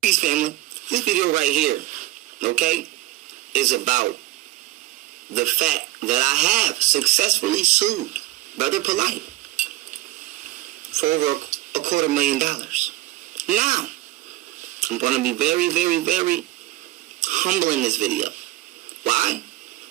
Peace, family. This video right here, okay, is about the fact that I have successfully sued Brother Polite for over a quarter million dollars. Now, I'm going to be very, very, very humble in this video. Why?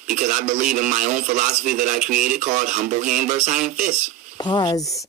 Because I believe in my own philosophy that I created called Humble Hand versus Iron Fist. Pause.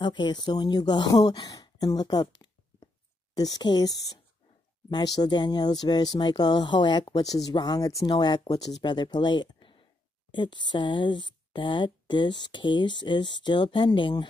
Okay, so when you go and look up this case, Marshall Daniels versus Michael Hoak, which is wrong, it's Noack, which is Brother Polite. it says that this case is still pending.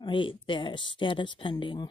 Right there, status pending.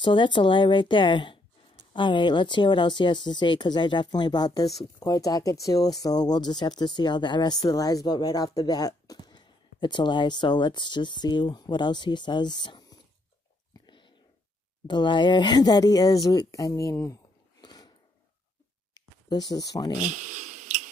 So that's a lie right there. Alright, let's hear what else he has to say, because I definitely bought this court docket too, so we'll just have to see all the rest of the lies, but right off the bat, it's a lie, so let's just see what else he says. The liar that he is, I mean, this is funny.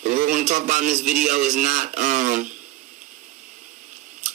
What we're going to talk about in this video is not, um,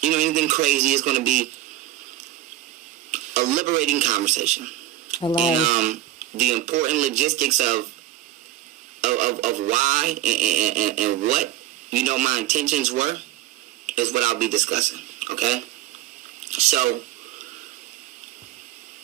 you know, anything crazy. It's going to be a liberating conversation. And um, the important logistics of of, of, of why and, and, and what, you know, my intentions were is what I'll be discussing. Okay? So,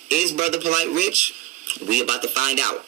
is Brother polite rich? We about to find out.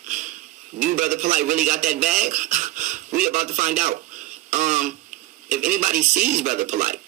You Brother polite really got that bag? we about to find out. Um, if anybody sees Brother polite,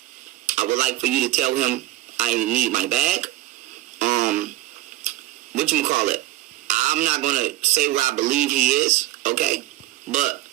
I would like for you to tell him I need my bag. What you call it? I'm not gonna say where I believe he is, okay? But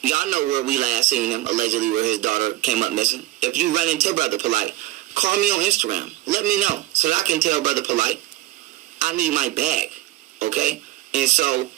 y'all know where we last seen him, allegedly where his daughter came up missing. If you run into Brother Polite, call me on Instagram. Let me know so that I can tell Brother Polite I need my bag, okay? And so,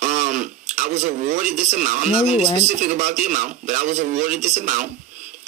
um, I was awarded this amount. I'm No, not gonna be specific about the amount, but I was awarded this amount,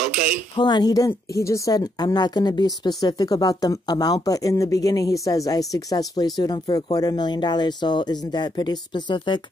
okay? Hold on, he didn't, he just said, I'm not going to be specific about the amount, but in the beginning he says, I successfully sued him for a quarter million dollars, so isn't that pretty specific?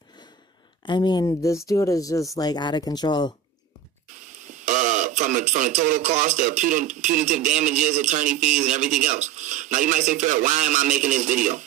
I mean, this dude is just like out of control. uh, from a, from the total cost of puni- punitive damages, attorney fees, and everything else. Now you might say, Pharaoh, why am I making this video?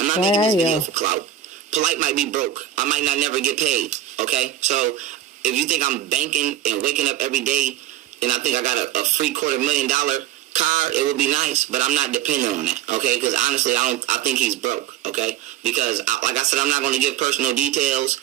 I'm not Why making this video you? for clout. Polite might be broke. I might not never get paid. Okay, so if you think I'm banking and waking up every day, and I think I got a, a free quarter million dollar car, it would be nice, but I'm not dependent on that. Okay, because honestly, I don't. I think he's broke. Okay, because I, like I said, I'm not going to give personal details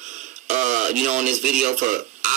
uh, you know, on this video for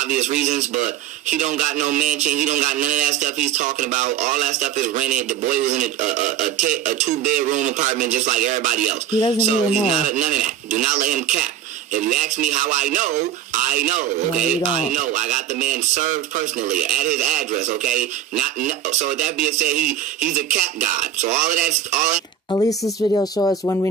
obvious reasons, but he don't got no mansion. He don't got none of that stuff he's talking about. All that stuff is rented. The boy was in a, a, a, a, t- a two bedroom apartment just like everybody else. He doesn't so he's not a, none of that. Do not let him cap. If you ask me how I know, I know. Okay, you I know. I got the man served personally at his address. Okay, not, no so with that being said, he he's a cat god. So all of that's all. That, At least this video show us when we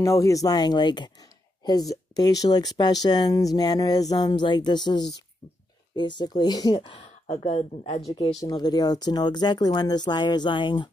know he's lying, like his facial expressions, mannerisms, like this is basically a good educational video to know exactly when this liar is lying.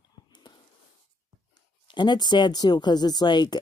And it's sad too, because it's like,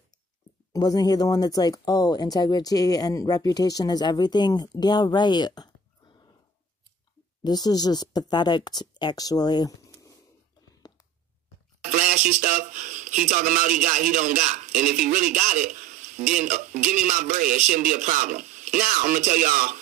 wasn't he the one that's like, oh, integrity and reputation is everything? Yeah, right. This is just pathetic, t- actually. flashy stuff. He talking about he got, he don't got. And if he really got it, then uh, give me my bread. It shouldn't be a problem. Now I'm gonna tell y'all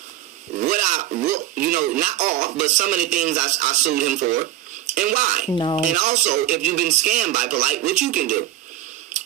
what I, what, you know, not all, but some of the things I, I sued him for, and why. No. And also, if you've been scammed by Polite, what you can do.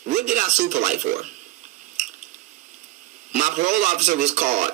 What did I sue Polite for? My parole officer was called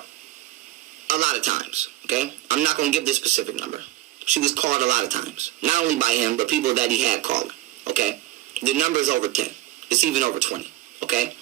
a lot of times. Okay, I'm not gonna give this specific number. She was called a lot of times, not only by him, but people that he had called. Okay, the number is over ten. It's even over twenty. Okay,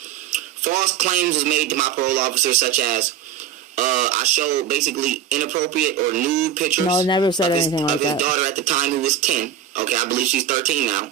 false claims was made to my parole officer, such as uh, I showed basically inappropriate or nude pictures No, never said of his, anything like of his that. daughter at the time, who was ten. Okay, I believe she's thirteen now.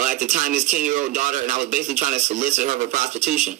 Uh, at the time, his ten-year-old daughter, and I was basically trying to solicit her for prostitution.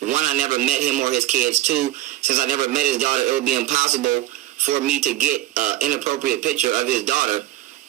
One, I never met him or his kids. Two, since I never met his daughter, it would be impossible for me to get an inappropriate picture of his daughter.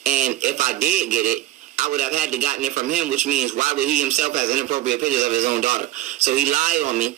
And if I did get it, I would have had to gotten it from him, which means why would he himself has inappropriate pictures of his own daughter? So he lied on me.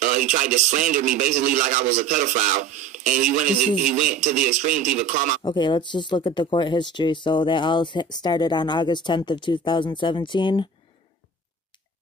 Uh, he tried to slander me, basically like I was a pedophile, and he went into, he went to the extreme to even call my. Okay, let's just look at the court history. So that all started on August 10th of 2017.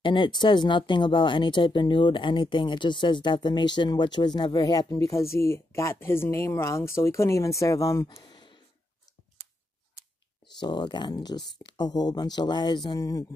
And it says nothing about any type of nude, anything. It just says defamation, which was never happened because he got his name wrong. So we couldn't even serve him. So again, just a whole bunch of lies and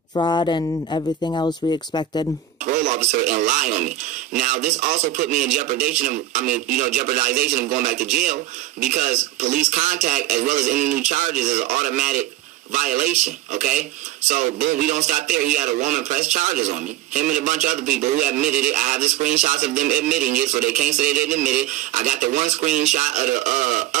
fraud and everything else we expected. Parole officer and lie on me. Now this also put me in jeopardization of, I mean, you know, jeopardization of going back to jail because police contact as well as any new charges is automatic violation, okay? So, boom, we don't stop there. He had a woman press charges on me. Him and a bunch of other people who admitted it. I have the screenshots of them admitting it, so they can't say they didn't admit it. I got the one screenshot of the uh,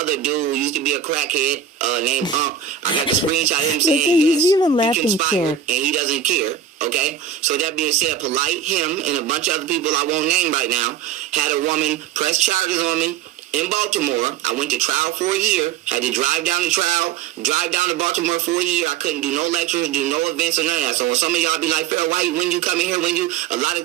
other dude who used to be a crackhead uh, named Hump. I got the screenshot of him saying, yes, even laughing he conspired, and he doesn't care. Okay, so that being said, polite him and a bunch of other people I won't name right now had a woman press charges on me in Baltimore. I went to trial for a year. Had to drive down to trial, drive down to Baltimore for a year. I couldn't do no lectures, do no events or none of that. So when some of y'all be like, Fair why when you come in here, when you a lot of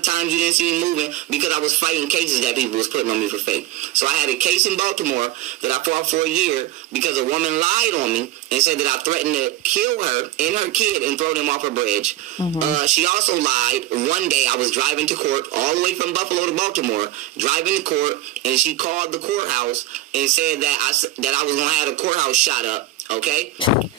times you didn't see me moving because I was fighting cases that people was putting on me for fake. So I had a case in Baltimore that I fought for a year because a woman lied on me and said that I threatened to kill her and her kid and throw them off a bridge. Mm-hmm. Uh, she also lied. One day I was driving to court all the way from Buffalo to Baltimore, driving to court, and she called the courthouse courthouse and said that I that I was gonna have the courthouse shot up. Okay.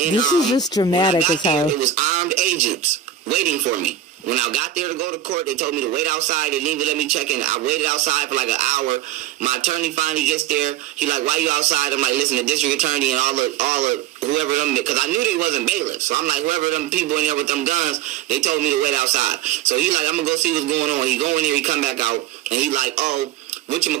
And, this is um, just dramatic as hell. It was armed agents waiting for me. When I got there to go to court, they told me to wait outside. They didn't even let me check in. I waited outside for like an hour. My attorney finally gets there. He like, "Why you outside?" I'm like, "Listen, the district attorney and all the all the whoever them because I knew they wasn't bailiffs. So I'm like, whoever them people in there with them guns, they told me to wait outside. So he like, I'm gonna go see what's going on. He go in there, he come back out, and he like, oh what you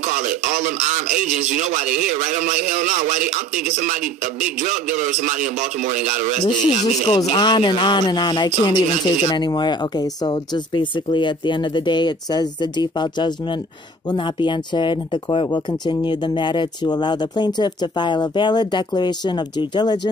call it, all them armed agents, you know why they're here, right? I'm like, hell no, why they, I'm thinking somebody, a big drug dealer or somebody in Baltimore and got arrested. This is, just goes on and on and on. I can't even take it anymore. Okay, so just basically at the end of the day, it says the default judgment will not be entered. The court will continue the matter to allow the plaintiff to file a valid declaration of due diligence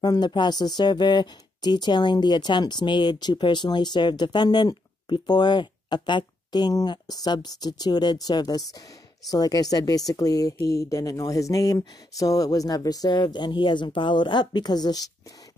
from the process server detailing the attempts made to personally serve defendant before affecting substituted service. So, like I said, basically, he didn't know his name, so it was never served, and he hasn't followed up because the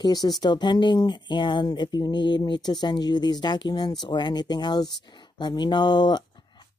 case is still pending. And if you need me to send you these documents or anything else, let me know.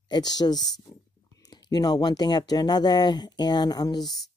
It's just, you know, one thing after another, and I'm just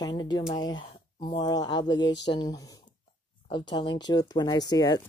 trying to do my moral obligation of telling truth when I see it.